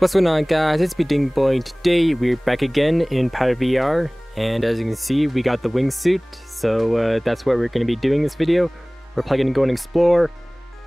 What's going on guys, it's me Ding Boy. Today we're back again in Powder VR and as you can see we got the wingsuit so uh, that's what we're going to be doing this video. We're probably going to go and explore,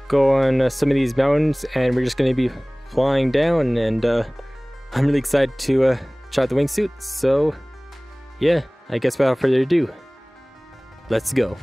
go on uh, some of these mountains and we're just going to be flying down and uh, I'm really excited to uh, try the wingsuit so yeah, I guess without further ado, let's go.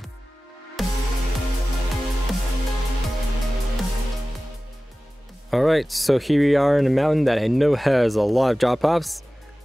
Alright, so here we are in a mountain that I know has a lot of drop-offs.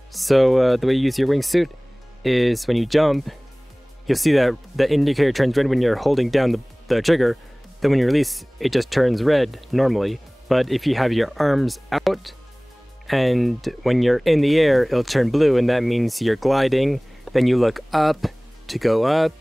So uh, the way you use your wingsuit is when you jump, you'll see that the indicator turns red when you're holding down the, the trigger. Then when you release, it just turns red normally. But if you have your arms out, and when you're in the air, it'll turn blue, and that means you're gliding. Then you look up to go up,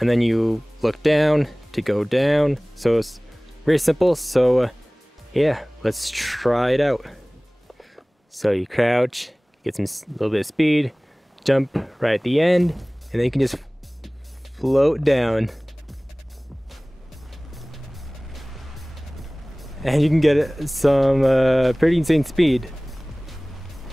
and then you look down to go down. So it's very simple. So uh, yeah, let's try it out. So you crouch, get some little bit of speed, jump right at the end, and then you can just float down. And you can get some uh, pretty insane speed.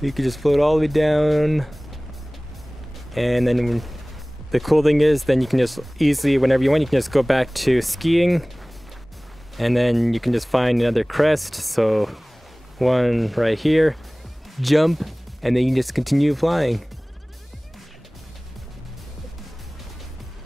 You can just float all the way down. And then the cool thing is then you can just easily, whenever you want, you can just go back to skiing and then you can just find another crest. So one right here jump and then you just continue flying.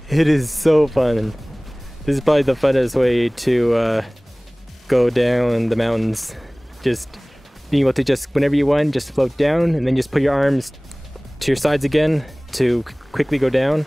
It is so fun. This is probably the funnest way to uh, go down the mountains. Just being able to just whenever you want just float down and then just put your arms to your sides again to quickly go down.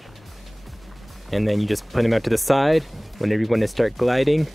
And then you just put them out to the side whenever you want to start gliding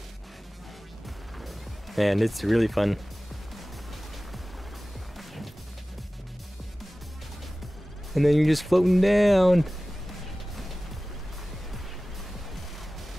Man, it's really fun. And then you're just floating down.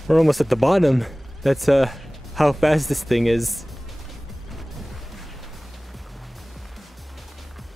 We're almost at the bottom. That's uh, how fast this thing is.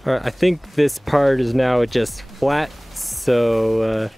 Alright, I think this part is now just flat, so uh,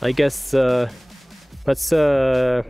I guess uh, let's uh,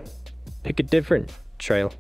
pick a different trail.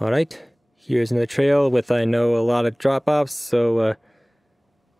Alright, here's another trail with I know a lot of drop-offs, so uh,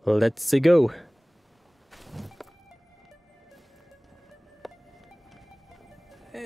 let's go.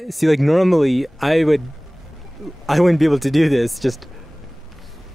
See, like normally I would, I wouldn't be able to do this, just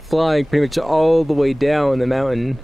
flying pretty much all the way down the mountain.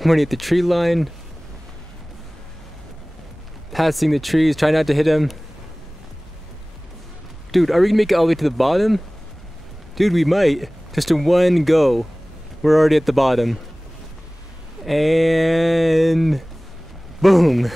I'm already at the tree line passing the trees, try not to hit him. Dude, are we gonna make it all the way to the bottom? Dude, we might. Just in one go. We're already at the bottom. And... Boom!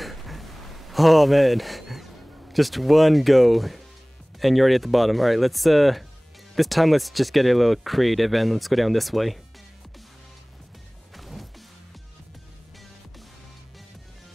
Oh man. Just one go. And you're already at the bottom. Alright, let's uh... This time let's just get a little creative and let's go down this way.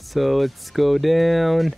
So let's go down,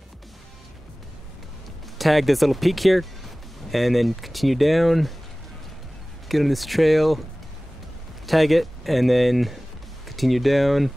tag this little peak here, and then continue down, get on this trail, tag it, and then continue down.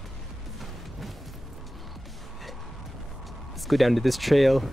Let's go down to this trail.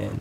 And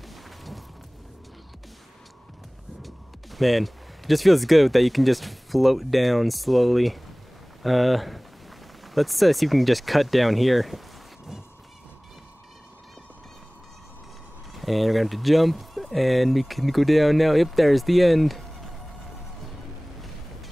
man, it just feels good that you can just float down slowly. Uh, Let's uh, see if we can just cut down here. And we're going to jump, and we can go down now. Yep, there's the end.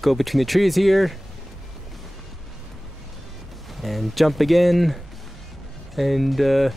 Go between the trees here. And jump again. And uh,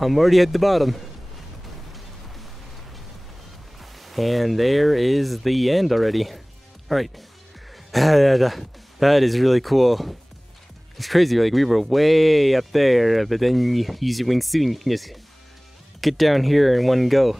I'm already at the bottom. And there is the end already. Alright. that is really cool. It's crazy, like we were way up there, but then you use your wingsuit and you can just get down here in one go.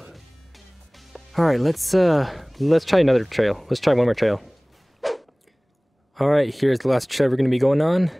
Alright, let's uh let's try another trail. Let's try one more trail. Alright, here's the last trail we're gonna be going on.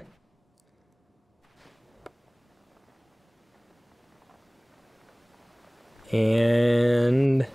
And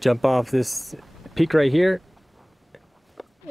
jump off this peak right here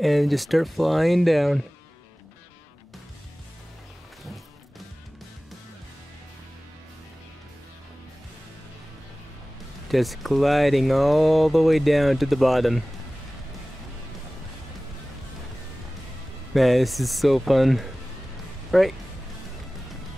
and just start flying down. Just gliding all the way down to the bottom. Man, this is so fun. Right.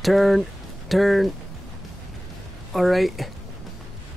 Turn, turn. Alright.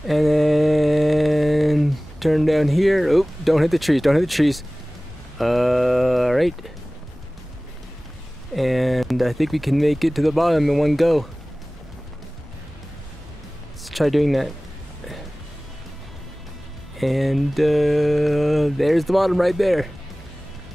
And then turn down here. Oh, don't hit the trees, don't hit the trees. Uh, Alright. And I think we can make it to the bottom in one go. Let's try doing that. And uh, there's the bottom right there.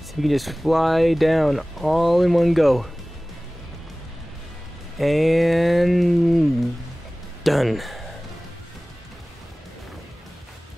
So we can just fly down all in one go. And done.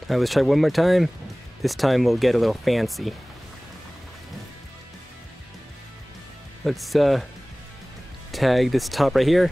Now let's try one more time. This time we'll get a little fancy. Let's uh, tag this top right here.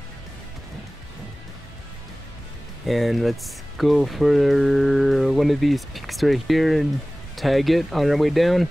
And let's go for one of these peaks right here and tag it on our way down.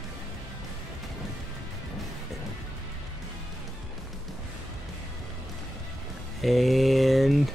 And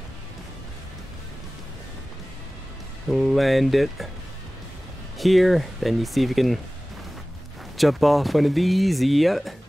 land it here. Then you see if you can jump off one of these. Yep. Yeah.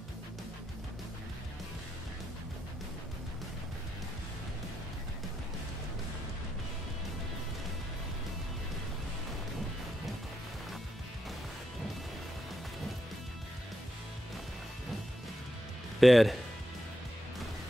Bad.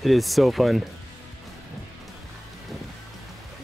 It is so fun.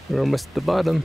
We're almost at the bottom.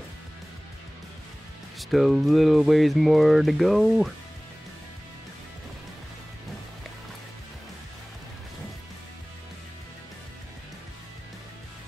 Just a little ways more to go.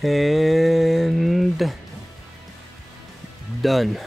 And done.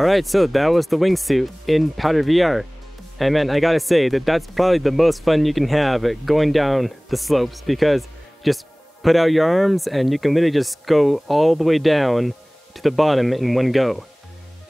Alright, so that was the wingsuit in Powder VR. And man, I gotta say that that's probably the most fun you can have going down the slopes because just put out your arms and you can literally just go all the way down to the bottom in one go.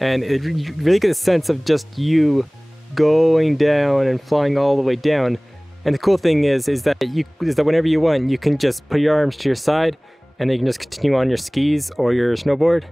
And it really get a sense of just you going down and flying all the way down. And the cool thing is, is that you is that whenever you want, you can just put your arms to your side, and then you can just continue on your skis or your snowboard,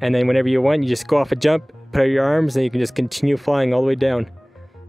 and then whenever you want, you just go off a jump, put out your arms, and you can just continue flying all the way down.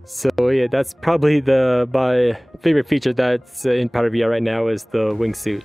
So yeah, that's probably the my favorite feature that's in Powder VR right now is the wingsuit.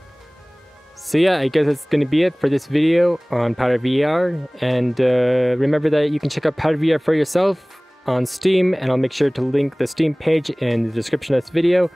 So yeah, I guess that's gonna be it for this video on Powder VR. And uh, remember that you can check out Powder VR for yourself on Steam, and I'll make sure to link the Steam page in the description of this video.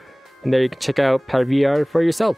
And there you can check out Powder VR for yourself.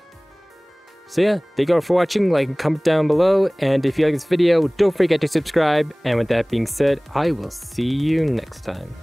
So yeah, thank you all for watching, like and comment down below, and if you like this video, don't forget to subscribe, and with that being said, I will see you next time.